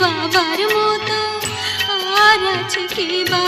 বাবার মতো আর আছে কি বা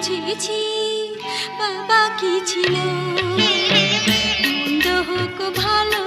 বুঝেছি বাবা কি ছিল? ভালো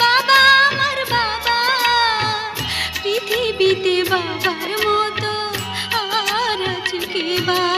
বাবা আমার বাবা। পৃথিবীতে বাবার মতো আর আজকে বা